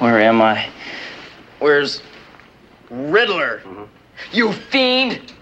Where am I? Where's Riddler? Mm-hmm. You fiend!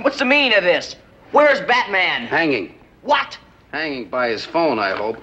What's the meaning of this? Where's Batman? Hanging. What? Hanging by his phone, I hope.